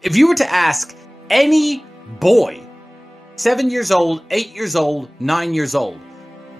If you were to ask any boy, seven years old, eight years old, nine years old,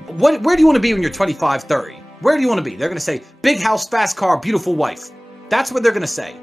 what, where do you want to be when you're 25, 30? Where do you want to be? They're going to say, big house, fast car, beautiful wife. That's what they're going to say.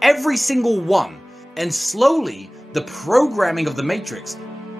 Every single one. And slowly, the programming of the Matrix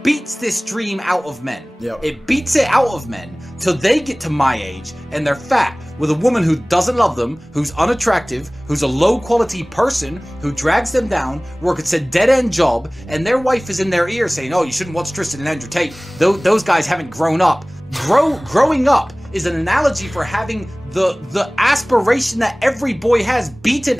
beats this dream out of men. Yep. It beats it out of men till they get to my age and they're fat with a woman who doesn't love them, who's unattractive, who's a low quality person, who drags them down, works a dead end job, and their wife is in their ear saying, "Oh, you shouldn't watch Tristan and Andrew Tate. Those, those guys haven't grown up." Grow, growing up is an analogy for having the the aspiration that every boy has beaten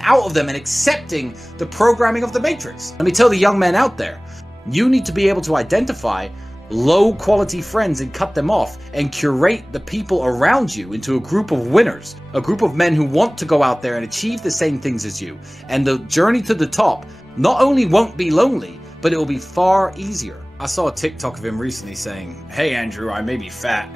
out of them and accepting the programming of the Matrix. Let me tell the young men out there, you need to be able to identify low quality friends and cut them off and curate the people around you into a group of winners, a group of men who want to go out there and achieve the same things as you. And the journey to the top not only won't be lonely, but it will be far easier. I saw a TikTok of him recently saying, Hey Andrew, I may be fat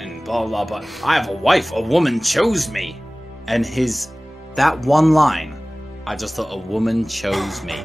and blah blah, but I have a wife. A woman chose me. And his that one line, I just thought a woman chose me.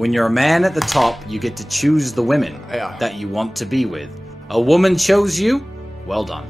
When you're a man at the top, you get to choose the women Yeah. that you want to be with. A woman chose you, well done.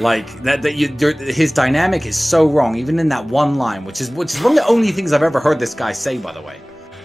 Like that, that you, his dynamic is so wrong, even in that one line, which is which is one of the only things I've ever heard this guy say, by the way.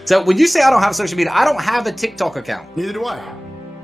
So when you say I don't have social media, I don't have a TikTok account. Neither do I.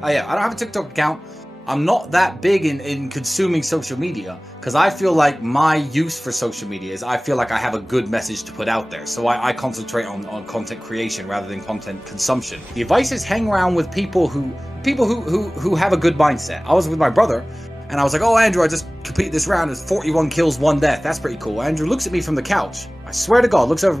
Oh yeah, I don't have a TikTok account. I'm not that big in, in consuming social media because I feel like my use for social media is I feel like I have a good message to put out there. So I, I concentrate on, on content creation rather than content consumption. The advice is hang around with people who people who, who who have a good mindset. I was with my brother and I was like, oh Andrew, I just completed this round. It's 41 kills, one death. That's pretty cool. Andrew looks at me from the couch. I swear to God, looks over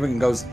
me and goes,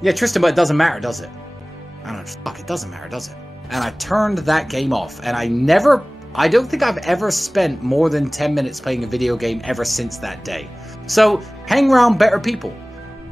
Yeah, Tristan, but it doesn't matter, does it? I don't know, fuck, it doesn't matter, does it? And I turned that game off, and I never, I don't think I've ever spent more than 10 minutes playing a video game ever since that day. So hang around better people.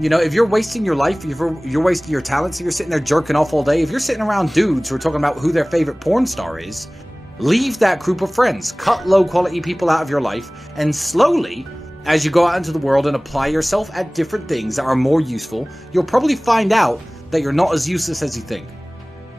You know, if you're wasting your life, if you're, you're wasting your talents, if you're sitting there jerking off all day, if you're sitting around dudes who are talking about who their favorite porn star is, leave that group of friends. Cut low quality people out of your life, and slowly, as you go out into the world and apply yourself at different things that are more useful, you'll probably find out that you're not as useless as you think.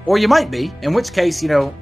Or you might be, in which case, you know,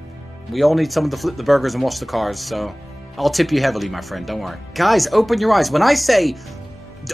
we all need someone to flip the burgers and wash the cars, so I'll tip you heavily, my friend, don't worry. Guys, open your eyes. When I say,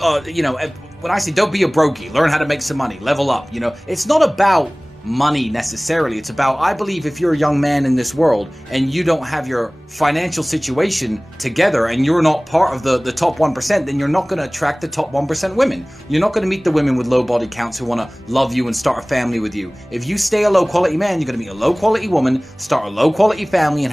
uh, you know, eh, when I say don't be a brokey, learn how to make some money, level up, you know, it's not about money necessarily. It's about, I believe, if you're a young man in this world and you don't have your financial situation together and you're not part of the, the top 1%, then you're not going to attract the top 1% women. You're not going to meet the women with low body counts who want to love you and start a family with you. If you stay a low quality man, you're going to meet a low quality woman, start a low quality family, and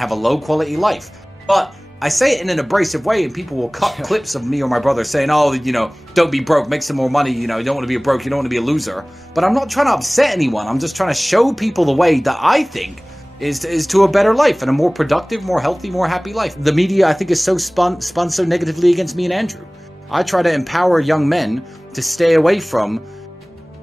have a low quality life. But I say it in an abrasive way, and people will cut clips of me or my brother saying, "Oh, you know, don't be broke, make some more money. You know, you don't want to be a broke, you don't want to be a loser." But I'm not trying to upset anyone. I'm just trying to show people the way that I think is is to a better life and a more productive, more healthy, more happy life. The media, I think, is so spun spun so negatively against me and Andrew. I try to empower young men to stay away from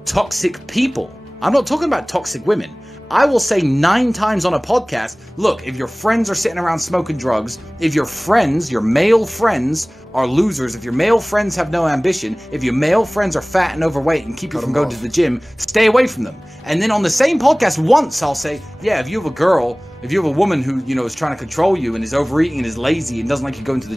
toxic people. I'm not talking about toxic women. I will say nine times on a podcast look, if your friends are sitting around smoking drugs, if your friends, your male friends, are losers, if your male friends have no ambition, if your male friends are fat and overweight and keep you Cut from going off. to the gym, stay away from them. And then on the same podcast, once I'll say, yeah, if you have a girl, if you have a woman who, you know, is trying to control you and is overeating and is lazy and doesn't like you going to the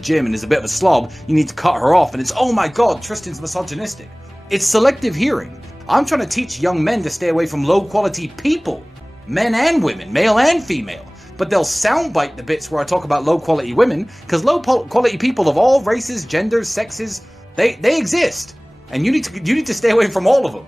gym and is a bit of a slob, you need to cut her off. And it's, oh my God, Tristan's misogynistic. It's selective hearing. I'm trying to teach young men to stay away from low quality people, men and women, male and female. But they'll soundbite the bits where I talk about low quality women, because low quality people of all races, genders, sexes, they they exist, and you need to you need to stay away from all of them.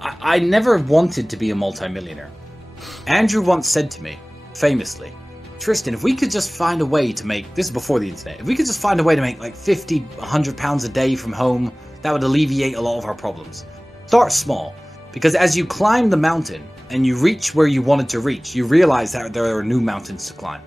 I, I never wanted to be a multimillionaire. Andrew once said to me, famously, Tristan, if we could just find a way to make this is before the internet, if we could just find a way to make like 50, 100 pounds a day from home, that would alleviate a lot of our problems. Start small, because as you climb the mountain and you reach where you wanted to reach, you realize that there are new mountains to climb.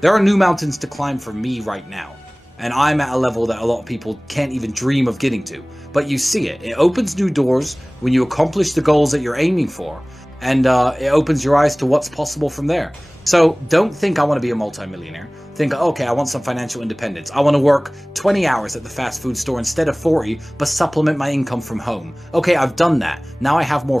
There are new mountains to climb for me right now. And I'm at a level that a lot of people can't even dream of getting to. But you see it. It opens new doors when you accomplish the goals that you're aiming for. And uh, it opens your eyes to what's possible from there. So don't think I want to be a multimillionaire. Think, okay, I want some financial independence. I want to work 20 hours at the fast food store instead of 40, but supplement my income from home. Okay, I've done that. Now I have more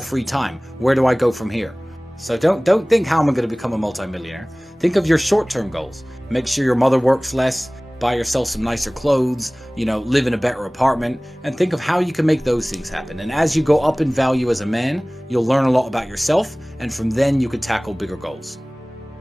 free time. Where do I go from here? So don't don't think how am I going to become a multimillionaire. Think of your short-term goals. Make sure your mother works less, buy yourself some nicer clothes, you know, live in a better apartment, and think of how you can make those things happen. And as you go up in value as a man, you'll learn a lot about yourself, and from then you could tackle bigger goals.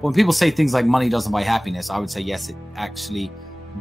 When people say things like money doesn't buy happiness, I would say yes, it actually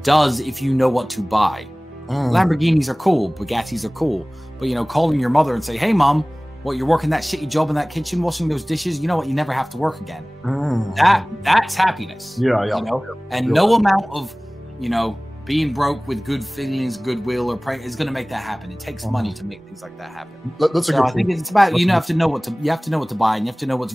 does if you know what to buy. Mm. Lamborghinis are cool, Bugattis are cool, but you know, calling your mother and say, "Hey, mom, what you're working that shitty job in that kitchen, washing those dishes. You know what? You never have to work again. Mm. That that's happiness. Yeah, yeah. You know? yeah, and yeah. no amount of you know, being broke with good feelings, goodwill, or pray is going to make that happen. It takes money uh-huh. to make things like that happen. That's a so good. I think it's about you know have to know what to you have to know what to buy, and you have to know what's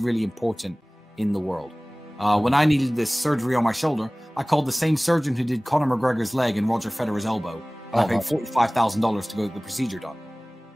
really important in the world. Uh, when I needed this surgery on my shoulder, I called the same surgeon who did Conor McGregor's leg and Roger Federer's elbow. And oh, I paid forty five thousand dollars to go get the procedure done.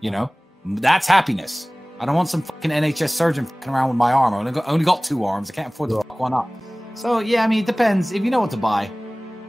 You know, that's happiness. I don't want some fucking NHS surgeon fucking around with my arm. I only got, only got two arms. I can't afford to fuck one up. So yeah, I mean, it depends. If you know what to buy,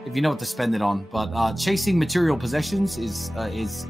if you know what to spend it on. But uh, chasing material possessions is uh, is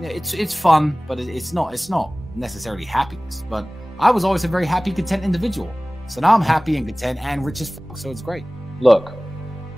yeah, it's it's fun, but it's not it's not necessarily happiness. But I was always a very happy, content individual. So now I'm happy and content and rich as fuck. So it's great. Look,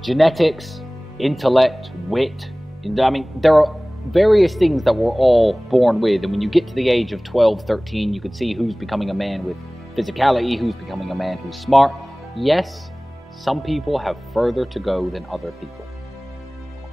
genetics, intellect, wit. I mean, there are various things that we're all born with. And when you get to the age of 12, 13, you can see who's becoming a man with physicality, who's becoming a man who's smart. Yes, some people have further to go than other people.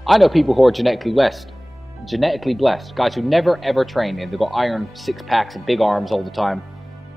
I know people who are genetically blessed, genetically blessed, guys who never ever train and they've got iron six packs and big arms all the time.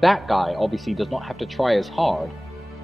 That guy obviously does not have to try as hard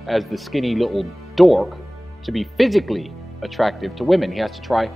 as the skinny little dork to be physically attractive to women. He has to try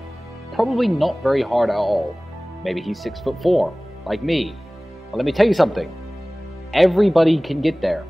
probably not very hard at all. Maybe he's six foot four, like me. Well, let me tell you something. Everybody can get there.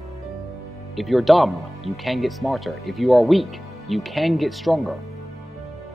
If you're dumb, you can get smarter. If you are weak, you can get stronger.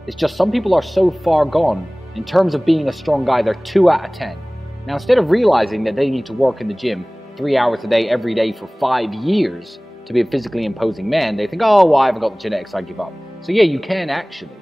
It's just some people are so far gone in terms of being a strong guy, they're 2 out of 10. Now, instead of realizing that they need to work in the gym three hours a day, every day for five years to be a physically imposing man, they think, oh, well, I haven't got the genetics, I give up. So, yeah, you can actually.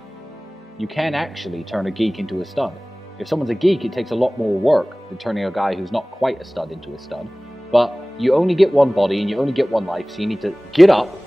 You can actually turn a geek into a stud. If someone's a geek, it takes a lot more work than turning a guy who's not quite a stud into a stud. But you only get one body and you only get one life, so you need to get up,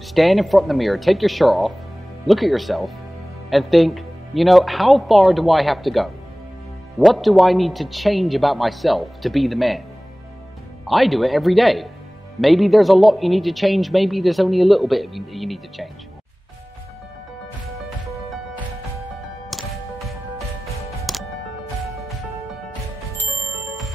stand in front of the mirror, take your shirt off, look at yourself, and think, you know, how far do I have to go? What do I need to change about myself to be the man? I do it every day. Maybe there's a lot you need to change, maybe there's only a little bit you need to change.